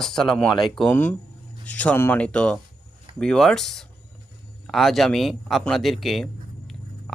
আসসালামু আলাইকুম, সম্মানিত ভিউয়ার্স। আজ আমি আপনাদেরকে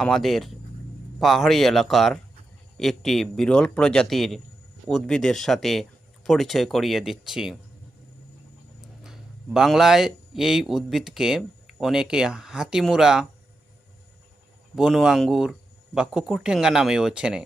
আমাদের পাহাড়ি এলাকার একটি বিরল প্রজাতির উদ্ভিদের সাথে পরিচয় করিয়ে দিচ্ছি। বাংলায় এই উদ্ভিদকে অনেকে হাতিমুরা বনু আঙ্গুর বা কুকুরঠেঙ্গা নামেও চেনে।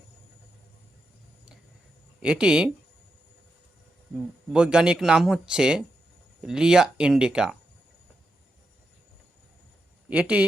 এটি বৈজ্ঞানিক নাম হচ্ছে লিয়া ইন্ডিকা। এটি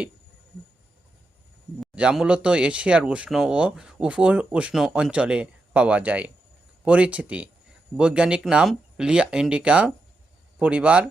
যা মূলত এশিয়ার উষ্ণ ও উপ উষ্ণ অঞ্চলে পাওয়া যায়। পরিচিতি, বৈজ্ঞানিক নাম লিয়া ইন্ডিকা, পরিবার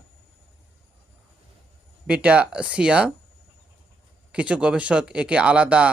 বিটাসিয়া কিছু গবেষক একে আলাদা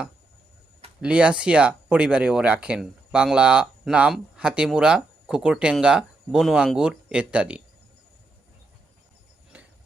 লিয়াসিয়া পরিবারেও রাখেন। বাংলা নাম হাতিমুরা, কুকুরটেঙ্গা বনু আঙ্গুর ইত্যাদি।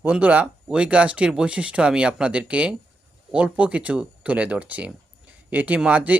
বন্ধুরা, ওই গাছটির বৈশিষ্ট্য আমি আপনাদেরকে অল্প কিছু তুলে ধরছি। এটি মাঝে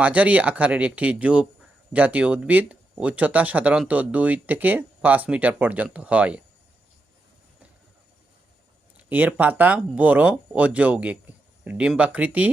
মাঝারি আকারের একটি জুপ জাতীয় উদ্ভিদ, উচ্চতা সাধারণত দুই থেকে পাঁচ মিটার পর্যন্ত হয়। এর পাতা বড় ও যৌগিক। ডিম্বাকৃতি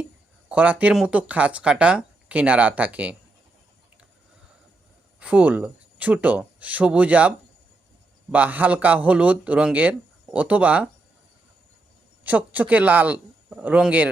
করাতের মতো খাঁজ কাটা কিনারা থাকে। ফুল ছোট সবুজাব বা হালকা হলুদ রঙের অথবা চকচকে লাল রঙের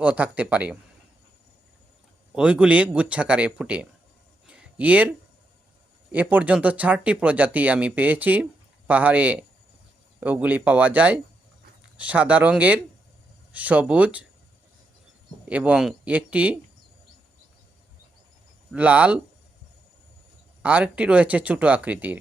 ও থাকতে পারে। ওইগুলি গুচ্ছাকারে ফুটে। এর এ পর্যন্ত চারটি প্রজাতি আমি পেয়েছি। পাহাড়ে ওগুলি পাওয়া যায়। সাদা রঙের, সবুজ এবং একটি লাল আরেকটি রয়েছে ছোটো আকৃতির।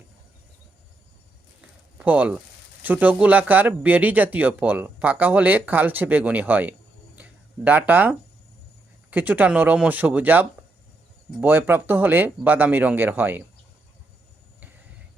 ফল, ছোটো গোলাকার বেরি জাতীয় ফল পাকা হলে কালচে বেগুনি হয়। ডাটা, কিছুটা নরম ও সবুজাব বয়প্রাপ্ত হলে বাদামি রঙের হয়।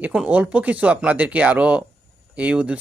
এখন অল্প কিছু আপনাদেরকে আরও এই উদ্ভিদ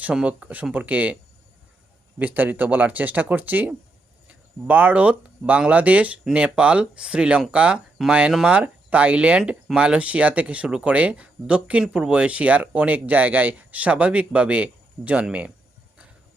সম্পর্কে বিস্তারিত বলার চেষ্টা করছি। Bharat, Bangladesh, Nepal, Sri Lanka, Myanmar Thailand, Malaysia থেকে শুরু করে দক্ষিণ পূর্ব এশিয়ার অনেক জায়গায় স্বাভাবিকভাবে জন্মে।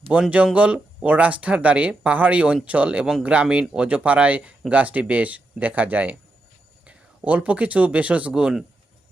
বন জঙ্গল ও রাস্তার ধারে পাহাড়ি অঞ্চল এবং গ্রামীণ অজপাড়ায় গাছটি বেশ দেখা যায়। অল্প কিছু ভেষজ গুণ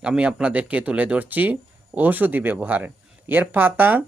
আমি আপনাদেরকে তুলে ধরছি। ঔষধি ব্যবহার। এর পাতা,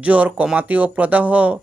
জ্বর কমাতে ও প্রদাহ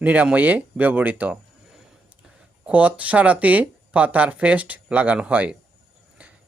নিরাময়ে ব্যবহৃত। খত সারাতে পাতার পেস্ট লাগানো হয়।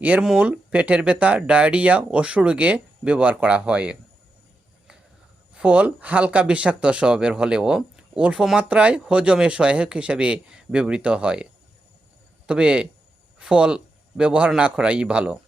এর মূল পেটের ব্যথা, ডায়রিয়া ও সুরোগে ব্যবহার করা হয়। ফল হালকা বিষাক্ত স্বভাবের হলেও অল্প মাত্রায় হজমে সহায়ক হিসেবে ব্যবহৃত হয়। তবে ফল ব্যবহার না করাই ভালো।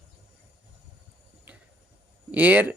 এর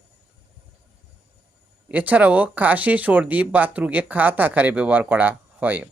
এছাড়াও কাশি, সর্দি বাতরুগে খাত আকারে ব্যবহার করা হয়।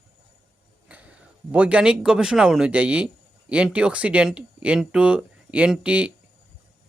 বৈজ্ঞানিক গবেষণা অনুযায়ী অ্যান্টিঅক্সিডেন্ট, এন্টু অ্যান্টি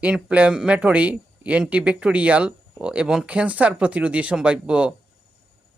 ইনফ্ল্যামেটরি অ্যান্টিব্যাকটেরিয়াল এবং ক্যান্সার প্রতিরোধী সম্ভাব্য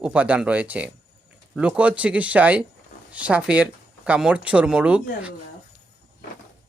উপাদান রয়েছে। লোক চিকিৎসায় সাপের কামড় চর্মরোগ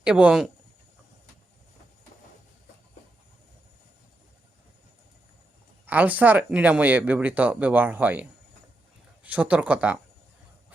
এবং আলসার নিরাময়ে ব্যবহৃত ব্যবহার হয়। সতর্কতা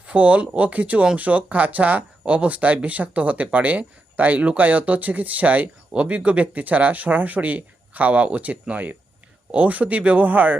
ফল ও কিছু অংশ খাঁচা অবস্থায় বিষাক্ত হতে পারে, তাই লুকায়ত চিকিৎসায় অভিজ্ঞ ব্যক্তি ছাড়া সরাসরি খাওয়া উচিত নয়। ঔষধি ব্যবহার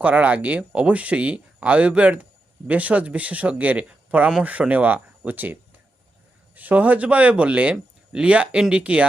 করার আগে অবশ্যই আয়ুর্বেদ ভেষজ বিশেষজ্ঞের পরামর্শ নেওয়া উচিত। সহজভাবে বললে, লিয়া ইন্ডিকিয়া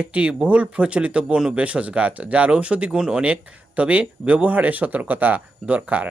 একটি বহুল প্রচলিত বনু ভেষজ গাছ, যার ঔষধি গুণ অনেক, তবে ব্যবহারে সতর্কতা দরকার।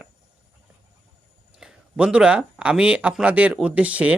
বন্ধুরা, আমি আপনাদের উদ্দেশ্যে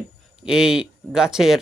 এই গাছের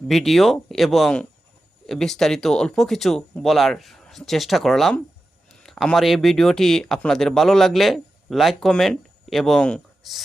ভিডিও এবং বিস্তারিত অল্প কিছু বলার চেষ্টা করলাম। আমার এই ভিডিওটি আপনাদের ভালো লাগলে লাইক, কমেন্ট এবং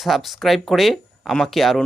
সাবস্ক্রাইব করে আমাকে আরও